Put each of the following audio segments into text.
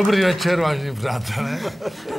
Dobrý večer, vážení přátelé.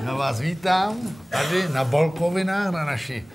Já vás vítám tady na Bolkovinách, na naší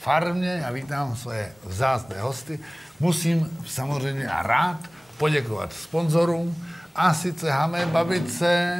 farmě. Já vítám své vzácné hosty. Musím samozřejmě a rád poděkovat sponzorům, a sice Hamé Babice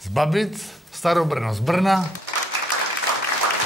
z Babic, Starobrno z Brna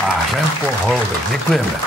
a Žempo Holubek. Děkujeme.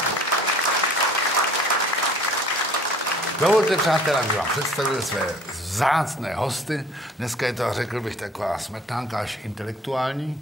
Dovolte, přátelé, abych vám představil své vzácné hosty. Dneska je to, řekl bych, taková smetánka až intelektuální.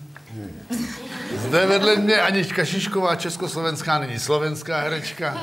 Zde vedle mě Anička Šišková, československá, nyní slovenská herečka.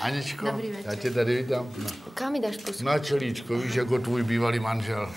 Aničko, Dobrý večer. já tě tady vítám. No. Kam mi dáš pusu? Na čelíčko, víš, jako tvůj bývalý manžel.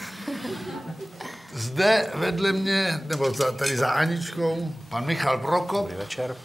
Zde vedle mě, nebo za, tady za Aničkou, pan Michal Prokop, Dobrý večer.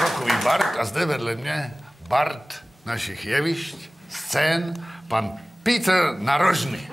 rokový Bart a zde vedle mě Bart našich jevišť, scén, pan Peter Narožny.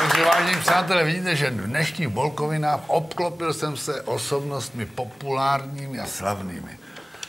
Takže vážení přátelé, vidíte, že v dnešních Bolkovinách obklopil jsem se osobnostmi populárními a slavnými.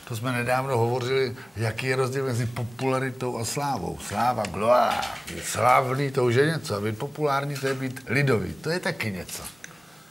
To jsme nedávno hovořili, jaký je rozdíl mezi popularitou a slávou. Sláva, gloa, slavný, to už je něco, a být populární, to je být lidový. To je taky něco.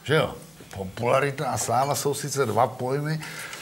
Že jo? Popularita a sláva jsou sice dva pojmy,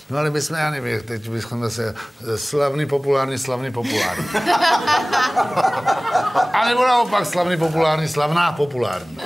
no ale my jsme, já nevím, teď bychom se slavný, populární, slavný, populární. a nebo naopak slavný, populární, slavná, populární.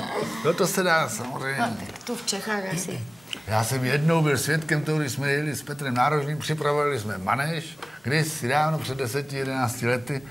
No to se dá samozřejmě. No, tak tu v Čechách asi. Já jsem jednou byl svědkem toho, když jsme jeli s Petrem Nárožným, připravovali jsme manéž, když si dávno před 10-11 lety.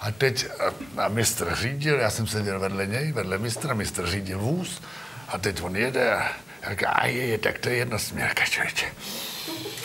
A teď a, a mistr řídil, já jsem seděl vedle něj, vedle mistra, mistr řídil vůz. A teď on jede a říká, a je, je, tak to je jednosměrka, člověče.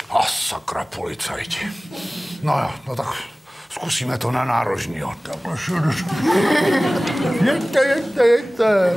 A sakra policajti. No jo, no tak zkusíme to na šudu. Jeďte, jeďte, jeďte.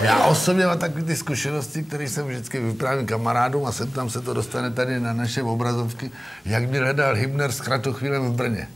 Já osobně mám takové ty zkušenosti, které jsem vždycky vyprávím kamarádům a sem tam se to dostane tady na naše obrazovky, jak mi hledal Hymner s kratochvílem v Brně.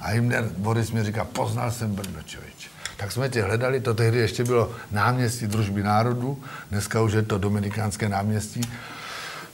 A Hymner, Boris mi říká, poznal jsem Brno, člověče. Tak jsme tě hledali, to tehdy ještě bylo náměstí družby národů, dneska už je to dominikánské náměstí.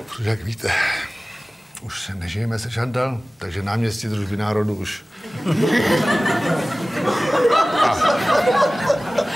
Protože jak víte, už se nežijeme se Šantal, takže náměstí družby národů už. A,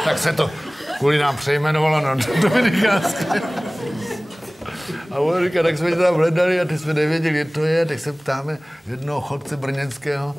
tak se to kvůli nám přejmenovalo na dominikánské. A on říká, tak jsme tě tam hledali a ty jsme nevěděli, kde to je, tak se ptáme jednoho chodce brněnského.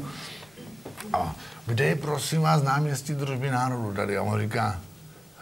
A kde je, prosím vás, náměstí družby národů tady? A on říká,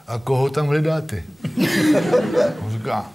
a koho tam hledáte? On říká,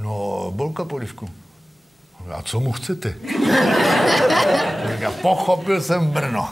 no, Bolka Polivku. A co mu chcete? Říká, pochopil jsem Brno.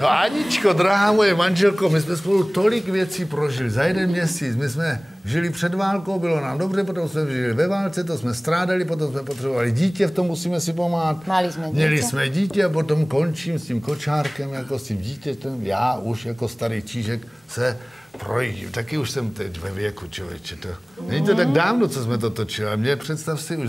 No Aničko, drahá moje manželko, my jsme spolu tolik věcí prožili za jeden měsíc. My jsme žili před válkou, bylo nám dobře, potom jsme žili ve válce, to jsme strádali, potom jsme potřebovali dítě, v tom musíme si pomáhat. Mali jsme Měli dítě. jsme dítě a potom končím s tím kočárkem, jako s tím dítětem. Já už jako starý čížek se projíždím. Taky už jsem teď ve věku, člověče. To, není to tak dávno, co jsme to točili. A mě, představ si, už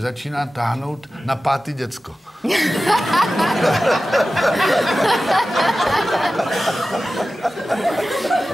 začíná táhnout na pátý děcko.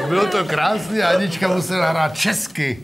Bylo to krásné, Anička musela hrát česky.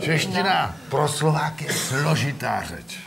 Čeština pro Slováky je složitá řeč.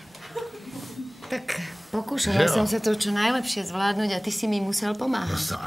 Tak pokúšala Že som sa to čo najlepšie zvládnuť a ty si mi musel pomáhať.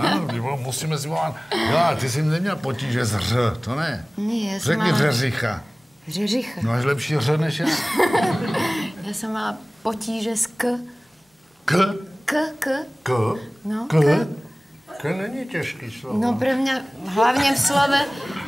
Ano, musíme si volat. Jo, ty jsi neměl potíže z ř, to ne. Nie, Řekni řeřicha. Řežicha. Máš lepší ř než já. Ja som mala potíže s k. K, K, k. k, No, k. k. K není těžký slovo. No pre mňa hlavne v slove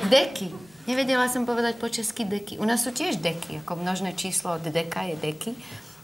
deky. Nevedela som povedať po česky deky. U nás sú tiež deky, ako množné číslo od deka je deky.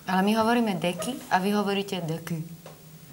Ale my hovoríme deky a vy hovoríte deky.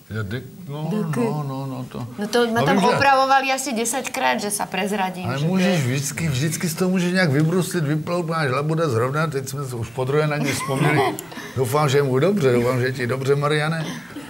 Ja, de, no, Deky. no, no, no, to. No to ma No tam že- opravovali asi 10 krát, že sa prezradím. Ale že to můžeš je- vždycky, vždycky z toho můžeš nějak vybruslit, vyplout, máš labuda zrovna, teď jsme se už po druhé na ně vzpomněli. Doufám, že je mu dobře, doufám, že je ti dobře, Mariane.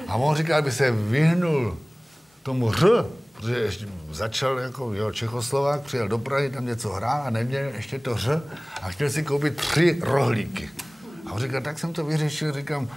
A on říkal, aby se vyhnul tomu ř, protože ještě začal jako jo, Čechoslovák, přijel do Prahy, tam něco hrál a neměl ještě to ř a chtěl si koupit tři rohlíky. A on říkal, tak jsem to vyřešil, říkám,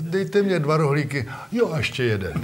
dejte mě dva rohlíky. Jo, a ještě jeden.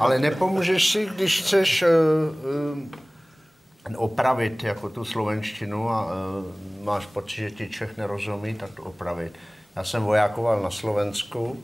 Ale nepomůžeš si, když chceš uh, uh, opravit jako tu slovenštinu a uh, máš pocit, že ti Čech nerozumí, tak to opravit. Já jsem vojákoval na Slovensku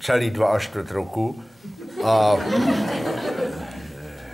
celý dva až čtvrt roku a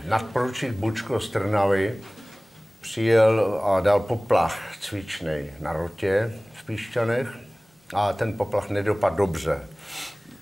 nadporučík Bučko z Trnavy přijel a dal poplach cvičnej na rotě v Píšťanech a ten poplach nedopadl dobře.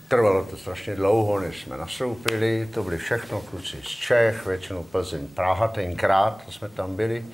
Trvalo to strašně dlouho, než jsme nastoupili, to byli všechno kluci z Čech, většinou Plzeň, Praha tenkrát, to jsme tam byli.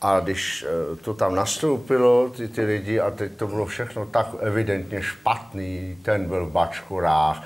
A když eh, to tam nastoupilo, ty, ty lidi, a teď to bylo všechno tak evidentně špatný, ten byl v bačkurách,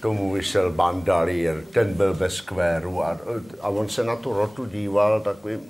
tomu vysel bandalír, ten byl bez kvéru a, a on se na tu rotu díval takovým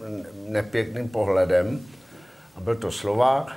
nepěkným pohledem, a byl to Slovák,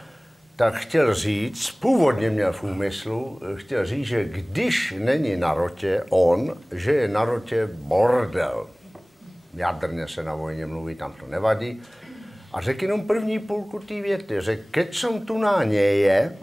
tak chtěl říct, původně měl v úmyslu, chtěl říct, že když není na rotě on, že je na rotě bordel. Jadrně se na vojně mluví, tam to nevadí a řekl jenom první půlku té věty. Keď jsem tu na něje,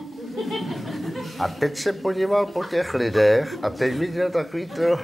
a teď se podíval po těch lidech a teď viděl takový to,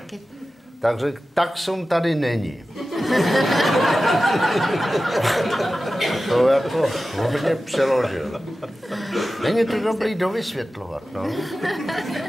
tak řekl, tak jsem tady není. to jako hodně přeložil. Není to dobrý dovysvětlovat, no.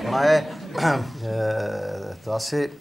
Ona je, to asi,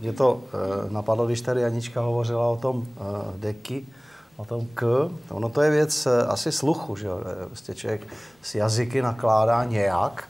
mě to eh, napadlo, když tady Anička hovořila o tom eh, deky, o tom k, ono to je věc eh, asi sluchu, že jo, prostě člověk s jazyky nakládá nějak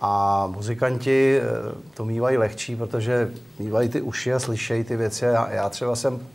a muzikanti eh, to mývají lehčí, protože mývají ty uši a slyšejí ty věci. Já, já třeba jsem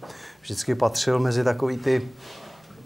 vždycky patřil mezi takový ty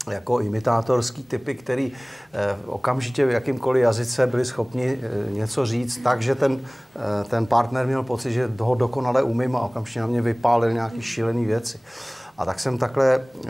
jako imitátorský typy, který eh, okamžitě v jakýmkoliv jazyce byli schopni eh, něco říct tak, že ten, eh, ten partner měl pocit, že ho dokonale umím a okamžitě na mě vypálil nějaký šílený věci. A tak jsem takhle, eh,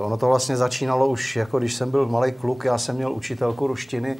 ono to vlastně začínalo už, jako když jsem byl malý kluk, já jsem měl učitelku ruštiny,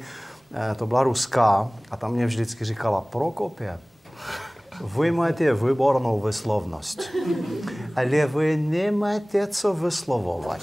eh, to byla ruská, a tam mě vždycky říkala, Prokopě, vy máte výbornou vyslovnost, ale vy nemáte co vyslovovat.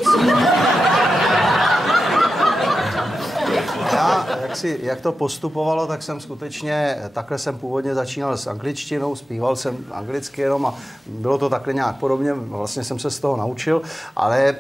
Já, jak, si, jak to postupovalo, tak jsem skutečně, takhle jsem původně začínal s angličtinou, zpíval jsem anglicky jenom a bylo to takhle nějak podobně, vlastně jsem se z toho naučil, ale e,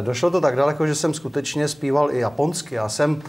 došlo to tak daleko, že jsem skutečně zpíval i japonsky. Já jsem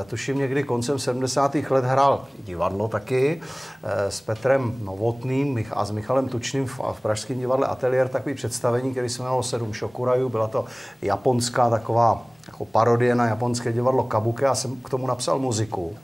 e, tuším někdy koncem 70. let hrál divadlo taky e, s Petrem Novotným a s Michalem Tučným v, v Pražském divadle Atelier, takový představení, který se jmenovalo Sedm šokurajů, byla to japonská taková jako parodie na japonské divadlo Kabuke a jsem k tomu napsal muziku.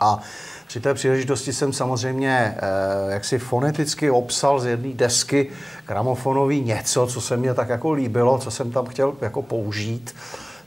A při té příležitosti jsem samozřejmě eh, jaksi foneticky obsal z jedné desky gramofonový něco, co se mě tak jako líbilo, co jsem tam chtěl jako použít.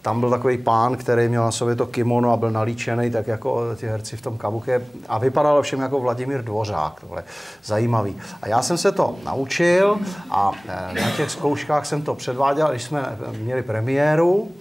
Tam byl takový pán, který měl na sobě to kimono a byl nalíčený, tak jako ty herci v tom kabuke. A vypadal všem jako Vladimír Dvořák, tohle zajímavý. A já jsem se to naučil a eh, na těch zkouškách jsem to předváděl, když jsme měli premiéru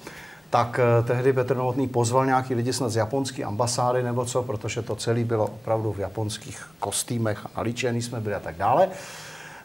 tak eh, tehdy Petr Novotný pozval nějaký lidi snad z japonské ambasády nebo co, protože to celé bylo opravdu v japonských kostýmech a nalíčený jsme byli a tak dále.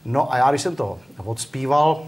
No a já, když jsem to odspíval,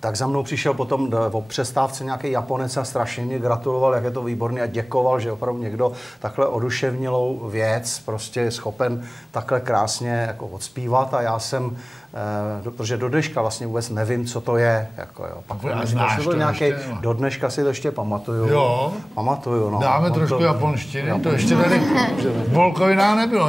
tak za mnou přišel potom o přestávce nějaký Japonec a strašně mě gratuloval, jak je to výborný a děkoval, že opravdu někdo takhle oduševnilou věc prostě je schopen takhle krásně jako odspívat a já jsem Eh, protože do dneška vlastně vůbec nevím, co to je. Jako, jo. Pak Já znáš to nějaký, ještě, no. do dneška si to ještě pamatuju. Jo. Pamatuju, no. Dáme no, trošku to, japonštiny, to ještě tady v nebylo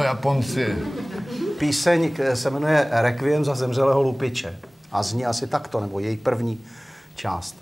Japonci. Píseň se jmenuje Requiem za zemřelého lupiče a zní asi takto, nebo její první část.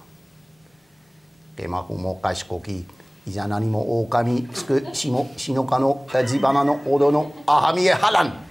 Kemaku mo kaškoki, izanani mo okami, shimo, shinoka no tadzibana no odo no ahami je halan.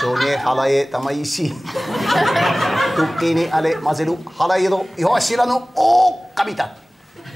少年腹へ玉石時にあれ混ぜる腹への岩柱の狼だ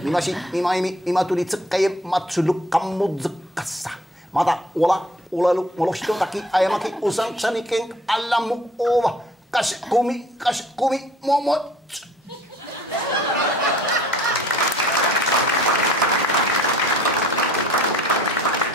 みましみまいみ今とりつっかえまつるかもずかさまだおらおらるもろひとだきあやまきうさんさにけんあらもおわ Kasih kumi, kasih kumi, momot.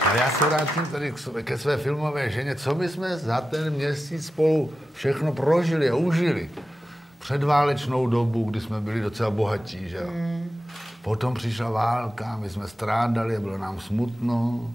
A já se vrátím tady ke své filmové ženě. Co my jsme za ten měsíc spolu všechno prožili a užili? Předválečnou dobu, kdy jsme byli docela bohatí, že jo? Mm. Potom přišla válka, my jsme strádali, bylo nám smutno,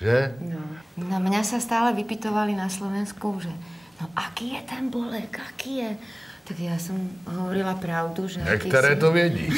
že? No. Na mě se stále vypitovali na Slovensku, že no aký je ten bolek, aký je? Tak já jsem hovorila pravdu, že... Některé aký to vědí.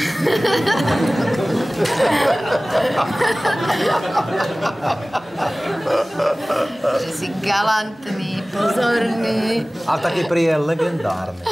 Že jsi galantný, pozorný. A taky prý je legendárny.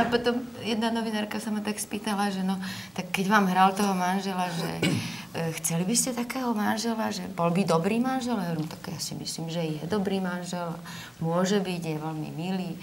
A potom jedna novinárka sa ma tak spýtala, že no, tak keď vám hral toho manžela, že chceli by ste takého manžela, že bol by dobrý manžel? Ja hovorím, tak ja si myslím, že je dobrý manžel, môže byť, je veľmi milý,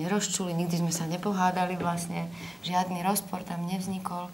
nerozčuli, nikdy sme sa nepohádali vlastne, žiadny rozpor tam nevznikol.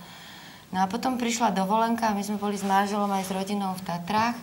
No a potom prišla dovolenka a my sme boli s manželom aj s rodinou v Tatrách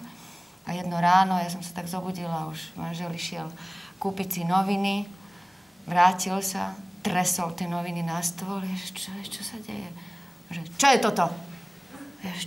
a jedno ráno, ja som sa tak zobudila, už manžel išiel kúpiť si noviny, vrátil sa, tresol tie noviny na stôl, že čo, čo sa deje? Že, čo je toto?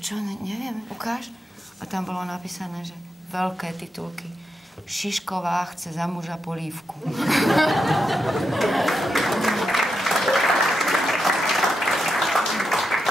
Čo, ne, neviem, ukáž. A tam bolo napísané, že veľké titulky. Šišková chce za muža polívku.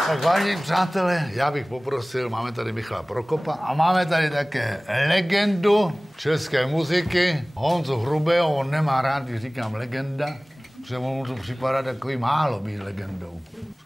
Tak vážení přátelé, já bych poprosil, máme tady Michala Prokopa a máme tady také legendu české muziky, Honzu Hrubého, on nemá rád, když říkám legenda, protože mu to připadá takový málo být legendou.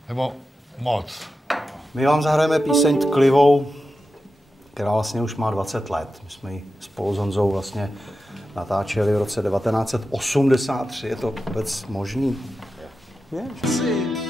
Nebo moc. My vám zahrajeme píseň Tklivou, která vlastně už má 20 let. My jsme ji spolu s Honzou vlastně natáčeli v roce 1983. Je to vůbec možný? Je, že?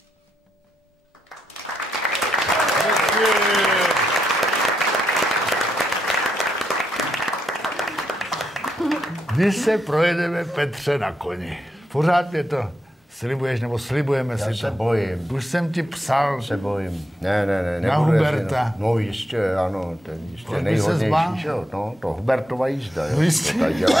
Se projedeme Petře na koni? Pořád mě to slibuješ, nebo slibujeme Já si se to. bojím. Už jsem ti psal, Se bojím. Ne, ne, ne. Na Huberta. No, no jistě, ano, je jistě nejhodnější, že jo, no, to Hubertova jízda, jo, No jistě. to dělá.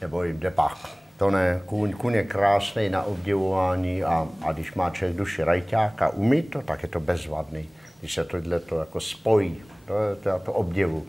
Nebojím, jde pak. To ne, kůň, kůň je krásný na obdivování a, a když má člověk duši rajťáka, umí to, tak je to bezvadný. Když se tohle to jako spojí, to, je, to já to obdivu.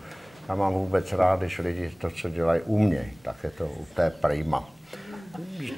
Já mám vůbec rád, když lidi to, co dělají, umějí, tak je to u té prima.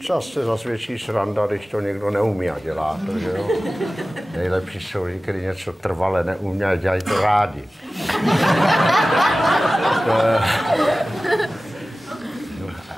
Čas se zasvědčí sranda, když to někdo neumí a dělá to, že jo. Nejlepší jsou lidi, kteří něco trvale neumí a dělají to rádi. To je...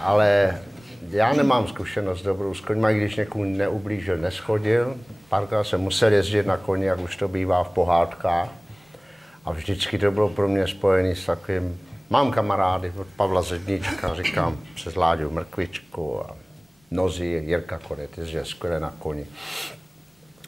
Ale já nemám zkušenost dobrou s koňma, když někomu neublížil, neschodil. Párkrát jsem musel jezdit na koni, jak už to bývá v pohádkách. A vždycky to bylo pro mě spojené s takovým... Mám kamarády od Pavla Zedníčka, říkám, přes Láďu Mrkvičku a Nozi, Jirka Koret, je skvěle na koni.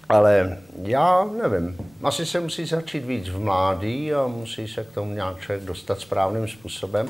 Ale já nevím, asi se musí začít víc v mládí a musí se k tomu nějak člověk dostat správným způsobem.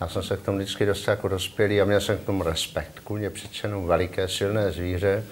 Já jsem se k tomu vždycky dostal jako dospělý a měl jsem k tomu respekt. Kůň je přece jenom veliké, silné zvíře.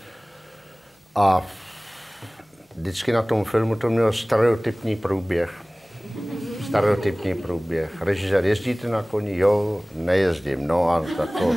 A vždycky na tom filmu to mělo stereotypní průběh. Stereotypní průběh. Režisér, jezdíte na koni? Jo, nejezdím. No a tako,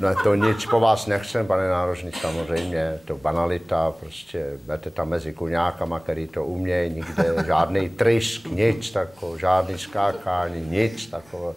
no to nic po vás nechcem, pane nárožník, samozřejmě, to banalita, prostě budete tam mezi kuňákama, který to umějí, nikde žádný trysk, nic takového, žádný skákání, nic takového.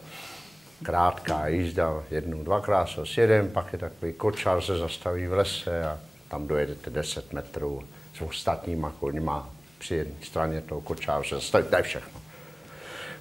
Krátká jízda, jednou, dvakrát se sjedem, pak je takový kočár, se zastaví v lese a tam dojedete 10 metrů s ostatníma koňma při jedné straně toho zastaví, to je všechno.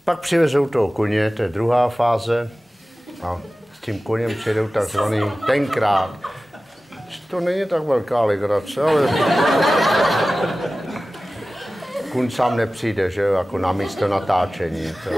Pak přivezou toho koně, to je druhá fáze, a s tím koněm přijedou takzvaný tenkrát. To není tak velká legrace, ale kun sám nepřijde, že jo, jako na místo natáčení. To,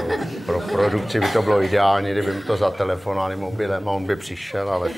pro produkci by to bylo ideální, kdyby mi to zatelefonovali mobilem a on by přišel, ale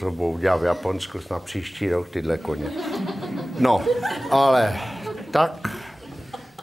to budou dělat v Japonsku na příští rok tyhle koně. No, ale tak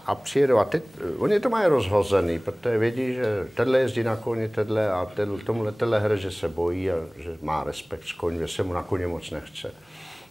a přijedou. A teď, oni to mají rozhozený, protože vědí, že tenhle jezdí na koni, tenhle a tenhle, tomuhle tenhle hra, že se bojí a že má respekt s koní, že se mu na koně moc nechce.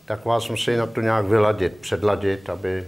Tak vás musí na to nějak vyladit, předladit, aby...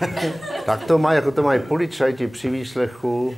tak to mají, jako to mají policajti při výslechu,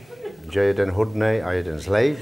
že jeden hodnej a jeden zlej,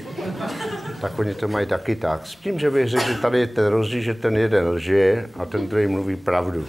tak oni to mají taky tak. S tím, že bych řekl, že tady je ten rozdíl, že ten jeden lže a ten druhý mluví pravdu.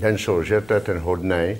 Ten, co lže, to je ten hodnej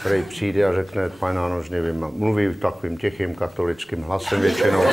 který přijde a řekne, pane vy má- mluví takovým tichým katolickým hlasem většinou.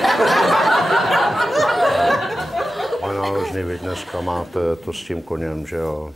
Pane nánožný, vy dneska máte to s tím koněm, že jo?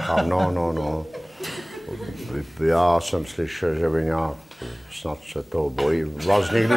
Říkám, no, no, no. Já jsem slyšel, že vy nějak snad se toho bojí. Vás někdy,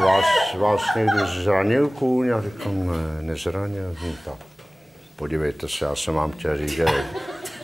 vás, vás někdy zranil kůň? Já říkám, ne, nezranil. No, tak podívejte se, já jsem vám chtěl říct, že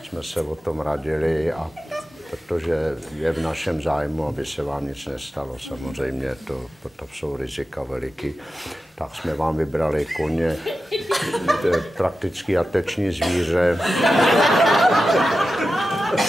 jsme se o tom radili a protože je v našem zájmu, aby se vám nic nestalo. Samozřejmě to, to jsou rizika veliký. Tak jsme vám vybrali koně, t- prakticky jateční zvíře.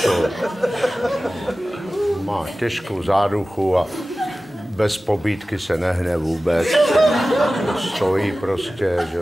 To má těžkou záduchu a bez pobídky se nehne vůbec. Stojí prostě, že.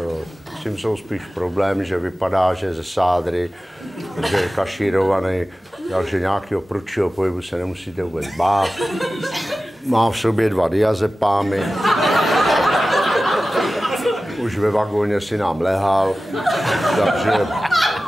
S tím jsou spíš problémy, že vypadá, že ze sádry, že je kašírovaný, takže nějakého prudšího pohybu se nemusíte vůbec bát. Má v sobě dva diazepámy. Už ve vagóně si nám lehal, takže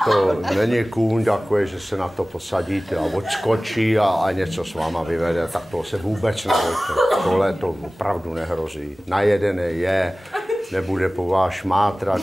to není kůň takový, že se na to posadíte a odskočí a, a něco s váma vyvede, tak to se vůbec nebojte. Tohle to opravdu nehrozí. Najedený je, nebude po vás šmátrat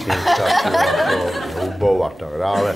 hubou a tak dále.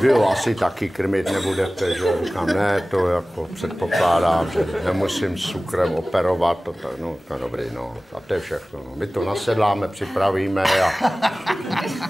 Vy ho asi taky krmit nebudete, že říkám, ne, to jako předpokládám, že nemusím s cukrem operovat, to, to, no, to je dobrý, no, a to je všechno. No. My to nasedláme, připravíme a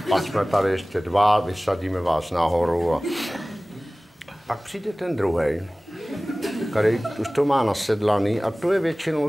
pak jsme tady ještě dva, vysadíme vás nahoru a pak přijde ten druhý, který už to má nasedlaný a to je většinou,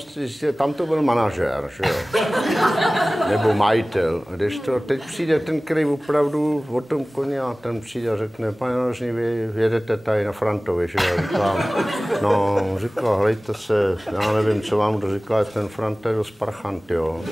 tam to byl manažér, že jo? nebo majitel. Když to, teď přijde ten, který opravdu o tom koni a ten přijde a řekne, pane Nožný, vy jedete tady na Frantovi, že jo? Říkám, no, říká, hlejte se, já nevím, co vám kdo říká, ten Frant je dost parchant, jo.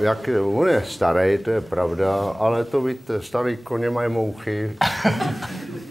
Jak, on je starý, to je pravda, ale to víte, starý koně mají mouchy.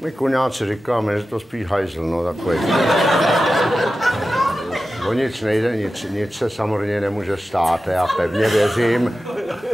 My koňáci říkáme, že to spíš hajzl, no takový. O nic nejde, nic, nic se samozřejmě nemůže stát. Já pevně věřím,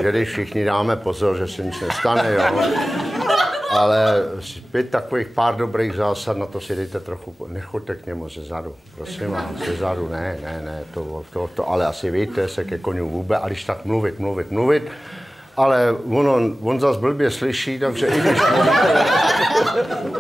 že když všichni dáme pozor, že se nic nestane, jo. Ale pět takových pár dobrých zásad, na to si dejte trochu, nechoďte k němu ze zadu, prosím vás, ze zadu, ne, ne, ne, to, to, to, ale asi víte se ke koniu vůbec, a když tak mluvit, mluvit, mluvit, ale on, on, on zas blbě slyší, takže i když mluvíte,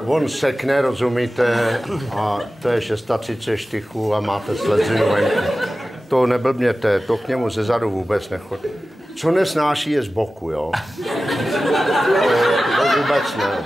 on sekne, rozumíte, a to je 630 štychů a máte slezinu. To neblbněte, to k němu ze zadu vůbec nechoďte. Co nesnáší je z boku, jo. Vůbec ne.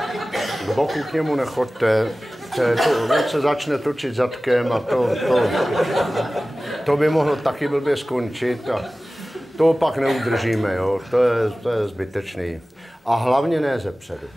Z boku k němu nechoďte. To, to, on se začne točit zadkem a to, to, to by mohlo taky blbě skončit. A to pak neudržíme, jo. To je, to je zbytečný. A hlavně ne ze předu.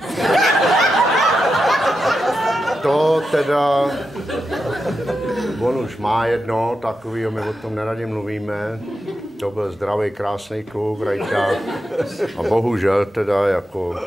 To teda, on už má jedno, takový, my o tom neradě mluvíme. To byl zdravý, krásný kluk, rajťák. A bohužel teda jako,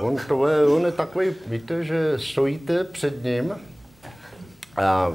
on, to je, on je takový, víte, že stojíte před ním a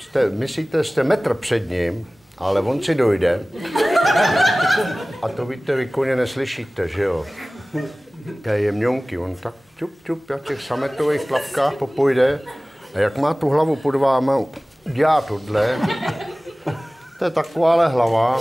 jste, myslíte, jste metr před ním, ale on si dojde. A to víte, vy koně neslyšíte, že jo? To je jemňonký, on tak čup, čup, na těch sametových tlapkách popojde a jak má tu hlavu pod váma, dělá tohle, to je takováhle hlava,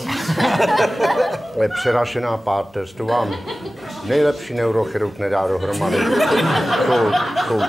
je přerašená páteř, to vám nejlepší neurochirurg nedá dohromady. To, to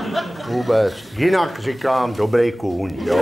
vůbec. Jinak říkám, dobrý kůň, jo.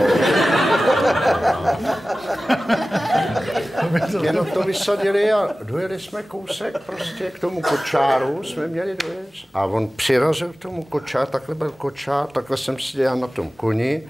Jenom to vysadili a dojeli jsme kousek prostě k tomu kočáru, jsme měli dojet. A on přirazil k tomu kočáru, takhle byl kočár, takhle jsem seděl na tom koni,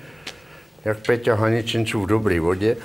jak Peťa Haničinců v dobré vodě.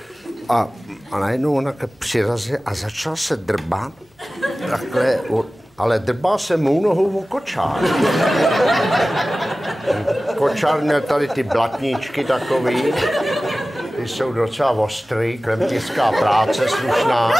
A, a najednou on takhle přirazil a začal se drbat, takhle, ale drbá se mou nohou o kočár. Kočár měl tady ty blatníčky takový, ty jsou docela ostrý, klemtická práce slušná,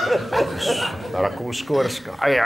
rakousko-horská. A já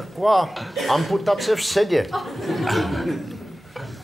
taková amputace v sedě.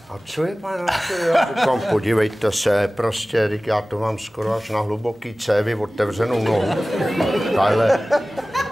A co je, pane doktore? Já říkám, podívejte se, prostě, řík, já to mám skoro až na hluboký cévy, otevřenou nohu. Tahle,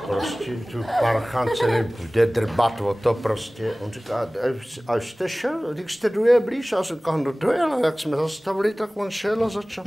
prostě tu parchance jde drbat o to prostě. On říká, a, a jste šel, když jste dojel blíž, a jsem říkal, no dojel, a jak jsme zastavili, tak on šel a začal.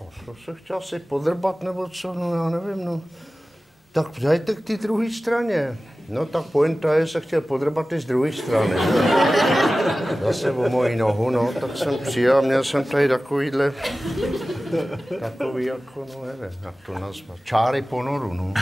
No, to se chtěl si podrbat nebo co, no já nevím, no. Tak dajte k té druhé straně. No tak pointa je, se chtěl podrbat i z druhé strany. Zase o moji nohu, no, tak jsem přijel, měl jsem tady takovýhle, takový jako, no nevím, jak to nazvat, čáry ponoru, no.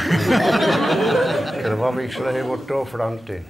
Krvavý šlehy od toho Franty.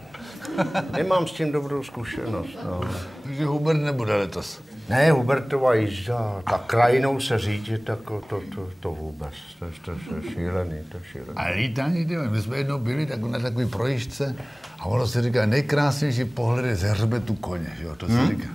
Nemám s tím dobrou zkušenost, no. Takže Hubert nebude letos. Ne, Hubertova jízda, ta krajinou se řídit, jako to, to, to vůbec, to, to, to je šílený, to je šílený. A lítání, ty, my jsme jednou byli tak na takové projížďce a ono se říká nejkrásnější pohledy z hřbetu koně, že jo, to se hmm? říká.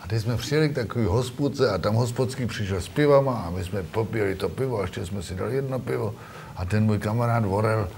A teď jsme přijeli k takové hospodce a tam hospodský přišel s pivama a my jsme popili to pivo a ještě jsme si dali jedno pivo a ten můj kamarád Vorel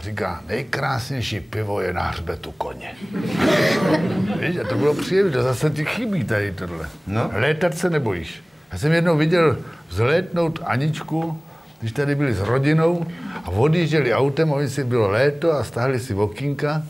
říká, nejkrásnější pivo je na hřbetu koně. Víš, a to bylo příjemné, to zase ti chybí tady tohle. No. Létat se nebojíš. Já jsem jednou viděl vzlétnout Aničku, když tady byli s rodinou a odjížděli autem, oni si bylo léto a stáhli si okýnka.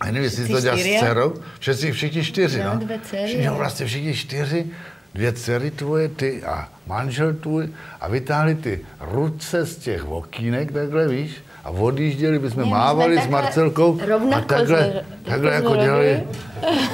A nevím, jestli to dělá s dcerou. Všichni, všichni čtyři, No, no. dvě dcery, Všichni, jo. vlastně všichni čtyři, dvě dcery tvoje, ty a manžel tvůj a vytáhli ty ruce z těch okýnek, takhle víš, a odjížděli, bychom Ne, my jsme mávali s Marcelkou a takhle, takhle jako dělali.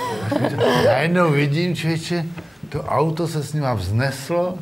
Najednou vidím, člověče, to auto se s nima vzneslo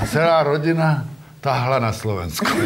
a celá rodina tahla na Slovensku.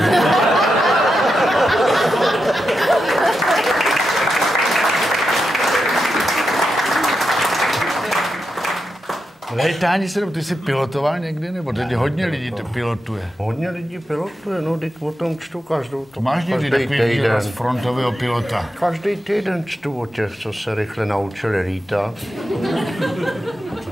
Létání se, ty jsi pilotoval někdy, nebo teď hodně lidí to pilotuje. Hodně lidí pilotuje, no, teď o tom čtu každou, To máš někdy takový díl z týden. frontového pilota. Každý týden čtu o těch, co se rychle naučili lítat.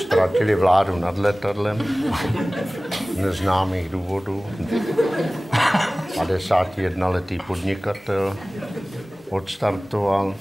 Ztratili vládu nad letadlem. Neznámých důvodů. 51-letý podnikatel odstartoval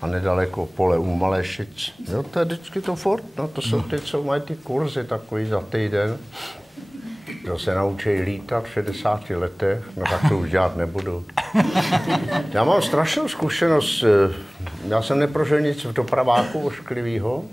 a nedaleko pole u Malešic. Jo, to je vždycky to fort, no, to jsou ty, co mají ty kurzy takový za týden. Kdo se naučí lítat v 60 letech, no tak to už dělat nebudu. Já mám strašnou zkušenost. eh, Já jsem neprožil nic v dopraváku ošklivýho.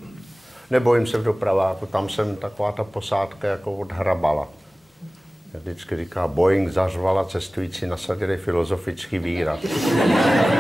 Nebojím se v dopraváku, tam jsem taková ta posádka jako odhrabala. Vždycky říká, Boeing zařvala, cestující nasadili filozofický výraz.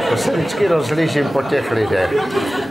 To se vždycky rozlížím po těch lidech.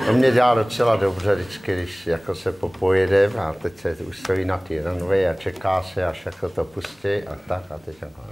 To mě dělá docela dobře vždycky, když jako se popojede a teď se už stojí na té runway a čeká se, až jako to pustí a tak a teď jako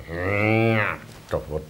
to od,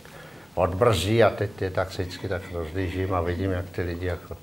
odbrží a teď je tak se vždycky tak rozlížím a vidím, jak ty lidi jako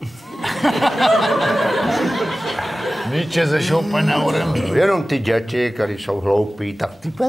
Míče se Schopenhauerem. Jenom ty děti, které jsou hloupí, tak ty...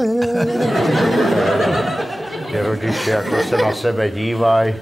Ty rodiče jako se na sebe dívají,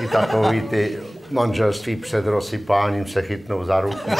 i takový ty manželství před rozsypáním se chytnou za ruku.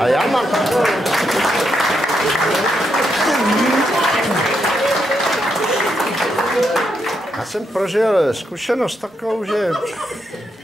A já mám takovou... Já jsem prožil zkušenost takovou, že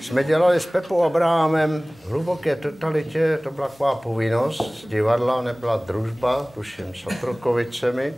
jsme dělali s Pepou Abrahamem v hluboké totalitě, to byla taková povinnost, divadla nebyla družba, tuším s Otrokovicemi,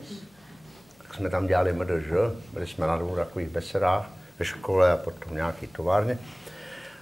tak jsme tam dělali MDŽ, byli jsme na dvou takových besedách ve škole a potom nějaký továrně.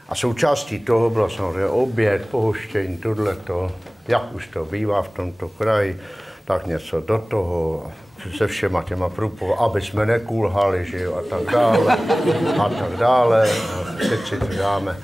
A součástí toho bylo samozřejmě oběd, pohoštění, tohleto, jak už to bývá v tomto kraji, tak něco do toho, se všema těma průpov, aby jsme nekulhali, že jo, a tak dále, a tak dále. Teď si to dáme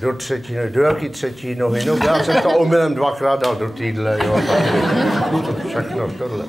do třetí nohy, do jaký třetí nohy, no já jsem to omylem dvakrát dal do týdle, jo, a tak všechno tohle.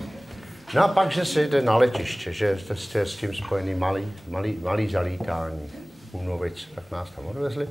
No a pak, že se jde na letiště, že jste s tím spojený malý, malý, malý zalítání. Únovic, tak nás tam odvezli.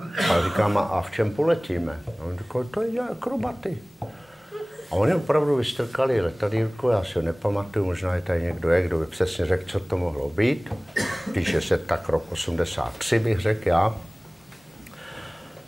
A říkám, a v čem poletíme? A on říkal, to je akrobaty. A oni opravdu vystrkali letadýlko, já si ho nepamatuju, možná je tady někdo je, kdo by přesně řekl, co to mohlo být. Píše se tak rok 83, bych řekl já.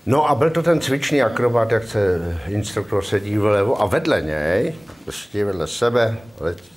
No a byl to ten cvičný akrobat, jak se instruktor sedí vlevo a vedle něj, prostě vedle sebe,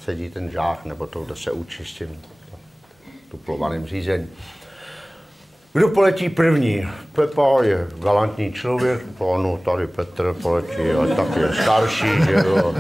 sedí ten žák, nebo to, kdo se učí s tím tuplovaným řízením. Kdo poletí první? Pepa je galantní člověk, no tady Petr poletí, ale tak je starší, že jo.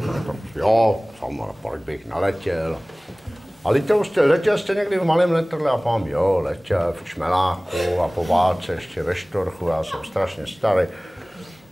Jo, samozřejmě, proč bych naletěl. A letěl jste, letěl jste někdy v malém letadle a pán, jo, letěl v Čmeláku a po válce ještě ve Štorchu, já jsem strašně starý.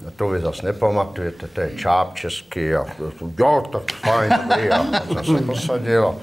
A to vy zase nepamatujete, to je čáp český a jo, tak fajn, dobrý, a jsem se posadil. A,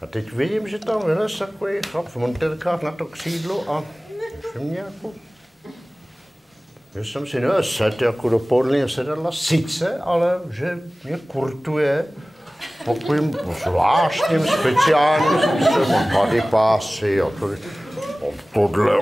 a teď vidím, že tam vylez takový chlap v monterkách na to křídlo a mě jako že jsem si neset jako do podlního sedadla, sice, ale že mě kurtuje takovým zvláštním, speciálním způsobem. Tady pásy a tady, a tohle.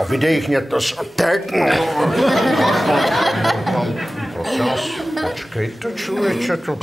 A vydechněte se. A teď no. Prosím vás, počkejte člověče, to,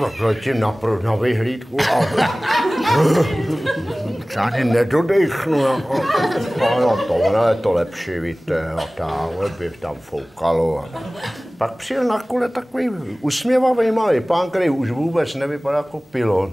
tak letím na, na vyhlídku a ani nedodechnu. Jako. No, tohle je to lepší, víte, a tamhle by tam foukalo. A pak přijel na kole takový usměvavý malý pán, který už vůbec nevypadal jako pilot.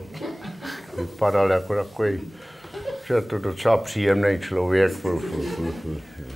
Vypadal jako takový, že to docela příjemný člověk v,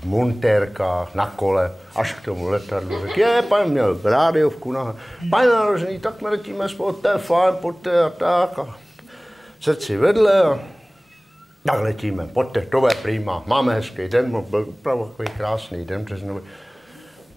montérkách, na kole, až k tomu letadlu. Řekl, je, pan měl rádiovku, na, pane narožený, tak letíme spolu, to je fajn, pojďte a tak. A srdci vedle a tak letíme, pojďte, to je prima, máme hezký den, byl opravdu takový krásný den březnový.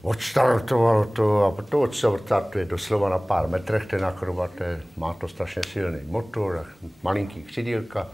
Odstartovalo to a to odstartuje doslova na pár metrech ten akrobat, má to strašně silný motor, malinký křidílka,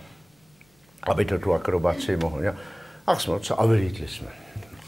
aby to tu akrobaci mohl. Ja. A jsme odsa a vylítli jsme.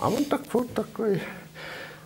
A on tak furt takový,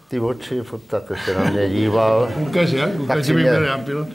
ty oči, furt tak se na mě díval. Ukaž, jak? Ukaž, že by byl pilot.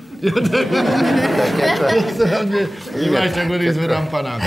Tak Se na mě díváš takhle, když zvedám panák.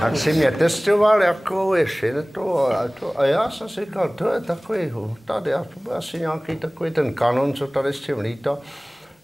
Tak si mě testoval, jako je to a, to a já jsem si říkal, to je takový tady, a to byl asi nějaký takový ten kanon, co tady s tím lítá.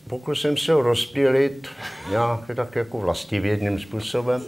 Pokusím se ho rozpělit nějak tak jako vlastivědným způsobem.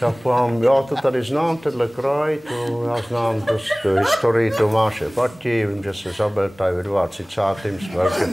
Tak vám, já to tady znám, tenhle kraj, to já znám dost historii Tomáše Pati, vím, že se zabil tady ve 22. s velký,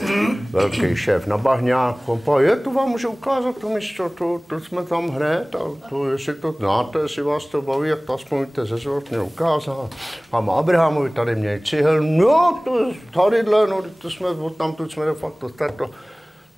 velký šéf na Bahňáku. Povedal, je, to vám můžu ukázat to místo, to, to jsme tam hned, a to, jestli to znáte, jestli vás to baví, jak to aspoň víte ze mě ukázal. A má Abrahamovi tady měli cihel, no, to tadyhle, no, to jsme, od tam tu jsme de facto této,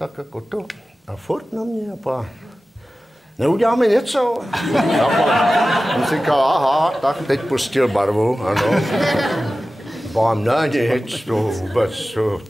tak jako to. A furt na mě, a pá, neuděláme něco? A pá, on říkal, aha, tak teď pustil barvu, ano. Vám ne nic, to vůbec, to,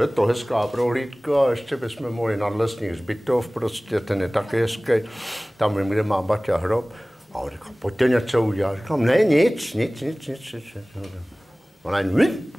je to hezká prohlídka, ještě bychom mohli nad lesních zbytov, prostě ten je taky hezký, tam vím, kde má Baťa hrob. A on říkal, pojďte něco udělat. Říkám, ne, nic, nic, nic, nic, nic. Ona jen, "Hm."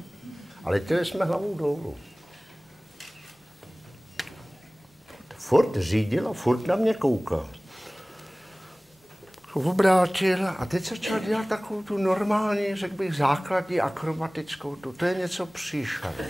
a letěli jsme hlavou dolů. Furt řídil a furt na mě koukal. Obrátil a teď začal dělat takovou tu normální, řekl bych, základní akrobatickou, tu, to je něco příšerné.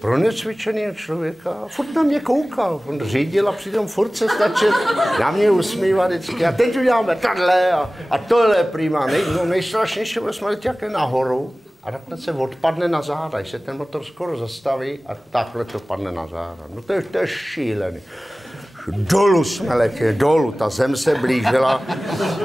Pro necvičeného člověka furt na mě koukal. On řídil a přitom furt se stačil na mě usmívat vždycky. A teď uděláme tohle a, a tohle je. Nej, no, nejstrašnější bylo jsme letěli nahoru a takhle se odpadne na záda, když se ten motor skoro zastaví a takhle to padne na záda. No to je, to je šílený. Dolů jsme letěli, dolů, ta zem se blížila.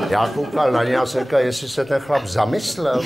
Já koukal na ně a jsem říkal, jestli se ten chlap zamyslel.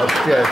Prostě,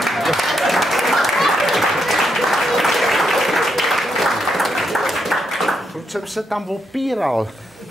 jsem se tam opíral.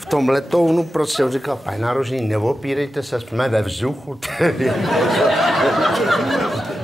Tom letounu prostě on říkal, pane nárožní, neopírejte se, jsme ve vzduchu.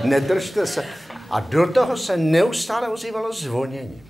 Nedržte se. A do toho se neustále ozývalo zvonění.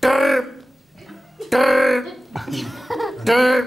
Trr, trr, trr.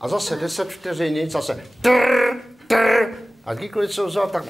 A zase 10 vteřin nic, zase trr, trr. A kdykoliv se ozval, tak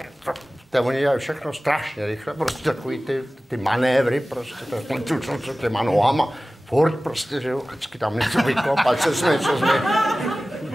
to oni dělají všechno strašně rychle, prostě takový ty, ty manévry, prostě to, těma nohama, furt prostě, že jo, vždycky tam něco vykopal, se jsme, co jsme.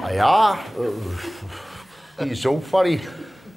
A já, eh, tý zoufalý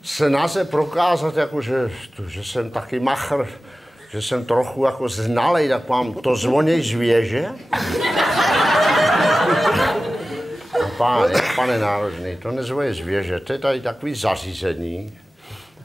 snaze prokázat, jako, že, že jsem taky machr, že jsem trochu jako znalej, tak mám to zvoněj z věže. A Pane, pane nárožný, to nezvoje z věže, to je tady takový zařízení,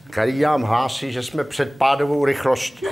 který nám hlásí, že jsme před pádovou rychlostí.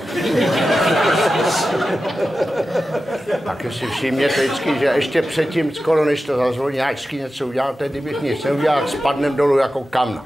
Tak si všimněte vždycky, že ještě předtím, skoro než to zazvoní, jak něco uděláte, kdybych nic neudělal, spadnem dolů jako kamna.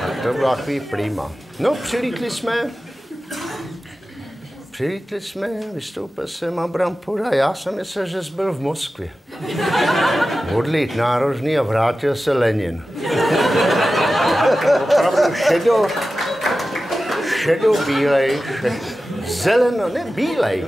tak to bylo takový prima. No, přilítli jsme, přilítli jsme, vystoupil jsem Abram Poda, já jsem myslel, že jsi byl v Moskvě. Odlít nárožný a vrátil se Lenin. Opravdu šedo, šedo bílej, zeleno, ne bílej,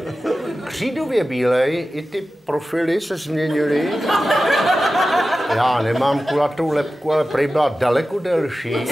křídově bílej, i ty profily se změnily. Já nemám kulatou lepku, ale prej byla daleko delší.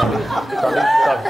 Tady, tady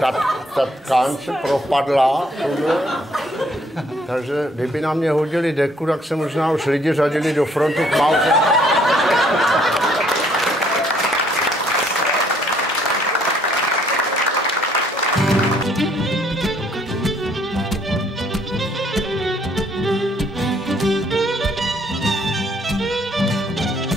ta, ta, ta tkáň se propadla. Tohle. Takže kdyby na mě hodili deku, tak se možná už lidi řadili do frontu k Mauze.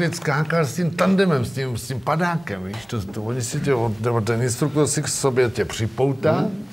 Teď skákal s tím tandemem, s tím, s tím padákem, víš, to, to oni si tě, nebo ten instruktor si k sobě tě připoutá, hmm.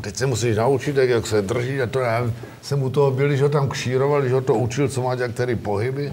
teď se musíš naučit, jak, jak se drží a to já jsem u toho byl, když ho tam kšíroval, když ho to učil, co má dělat, který pohyby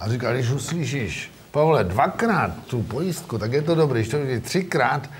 a říkal, když uslyšíš, Pavle, dvakrát tu pojistku, tak je to dobré, když to vidíš třikrát,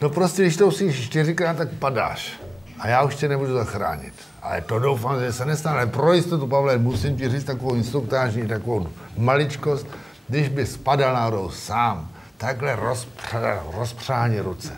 no prostě, když to uslyšíš čtyřikrát, tak padáš a já už tě nebudu zachránit. Ale to doufám, že se nestane. Ale pro jistotu, Pavle, musím ti říct takovou instruktážní, takovou maličkost. Když by spadal náhodou sám, takhle rozpře, rozpřáně ruce.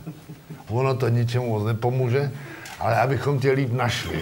Ono to ničemu moc nepomůže, ale abychom tě líp našli.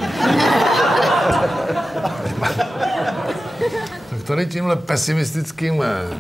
tak tady tímhle pesimistickým eh,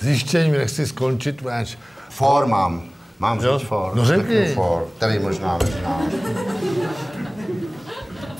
zjištěním nechci skončit, až For mám. Mám říct for. No řekni. For, který možná neznáš.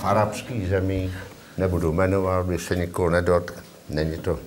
Arabských zemích, nebudu jmenovat, by se nikoho nedot, není to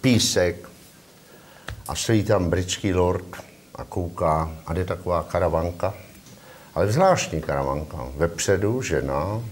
písek a stojí tam britský lord a kouká a jde taková karavanka, ale zvláštní karavanka. Vepředu žena,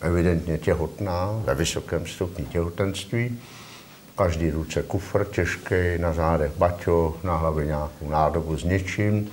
evidentně těhotná, ve vysokém stupni těhotenství, v každý ruce kufr těžký, na zádech baťo, na hlavě nějakou nádobu s něčím.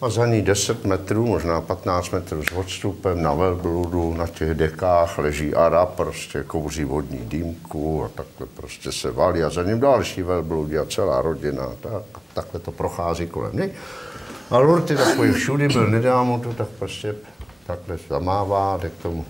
A za ní 10 metrů, možná 15 metrů s odstupem na velbludu, na těch dekách leží Arab, prostě kouří vodní dýmku a takhle prostě se valí a za ním další velbludi a celá rodina. Tak, takhle to prochází kolem něj. A je takový všudy, byl nedávno to, tak prostě takhle zamává, jde k tomu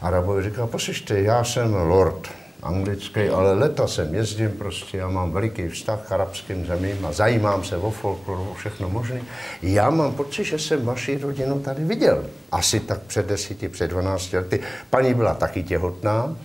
Arabovi říká, poslyšte, já jsem Lord, anglický, ale leta jsem jezdím prostě, já mám veliký vztah k arabským zemím a zajímám se o folkloru, o všechno možné. Já mám pocit, že jsem vaši rodinu tady viděl. Asi tak před desíti, před 12 lety. Paní byla taky těhotná,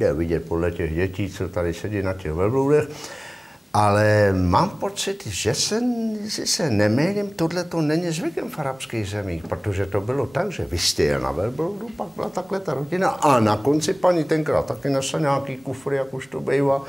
je vidět podle těch dětí, co tady sedí na těch velbludech. Ale mám pocit, že se, že se nemýlím, tohle to není zvykem v arabských zemích, protože to bylo tak, že vy jste na velbloudu, pak byla takhle ta rodina a na konci paní tenkrát taky našla nějaký kufry, jak už to bývá,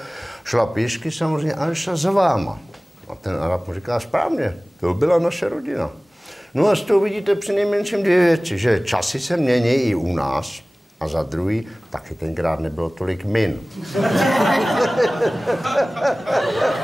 šla pěšky samozřejmě, ale šla za váma. A ten Arab mu říká, správně, to byla naše rodina. No a z toho vidíte při nejmenším dvě věci, že časy se mění i u nás, a za druhý, taky tenkrát nebylo tolik min.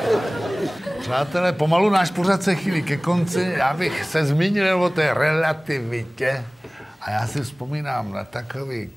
Přátelé, pomalu náš pořad se chýlí ke konci. Já bych se zmínil o té relativitě a já si vzpomínám na takový,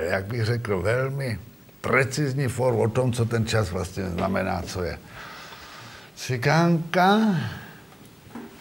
jak bych řekl, velmi precizní for o tom, co ten čas vlastně znamená, co je. Cikánka,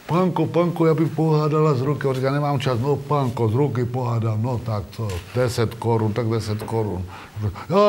Panko, panko, já bych pohádala z ruky. On říká, nemám čas, no panko, z ruky pohádám, no tak co, 10 korun, tak 10 korun.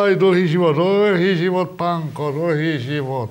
Aj, dlhý život, dlhý život, panko, dlhý život.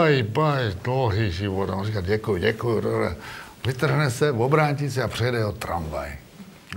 Aj, baj, dlouhý život. A on říká, děkuji, děkuji. Vytrhne se, obrátí se a přejede o tramvaj.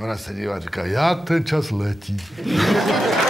Ona se dívá a říká, jak ten čas letí.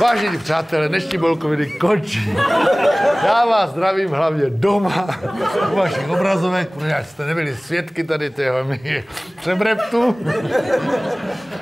Vážení přátelé, dnešní bolkoviny končí. Já vás zdravím hlavně doma, u vašich obrazovek, protože jste nebyli svědky tady tého přebreptu.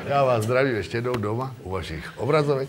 Já vás zdravím ještě jednou doma, u vašich obrazovek.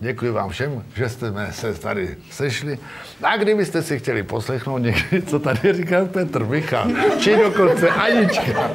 Děkuji vám všem, že jste se tady sešli. A kdybyste si chtěli poslechnout někdy, co tady říkal Petr Michal, či dokonce Anička,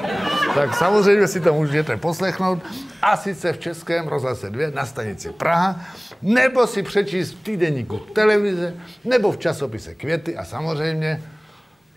tak samozřejmě si to můžete poslechnout a sice v Českém rozhlase 2 na stanici Praha, nebo si přečíst v týdenníku televize, nebo v časopise Květy a samozřejmě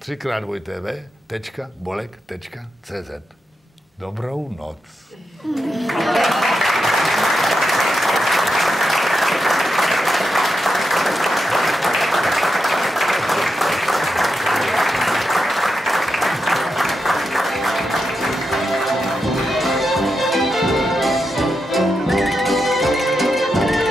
3x2tv.bolek.cz. Dobrou noc.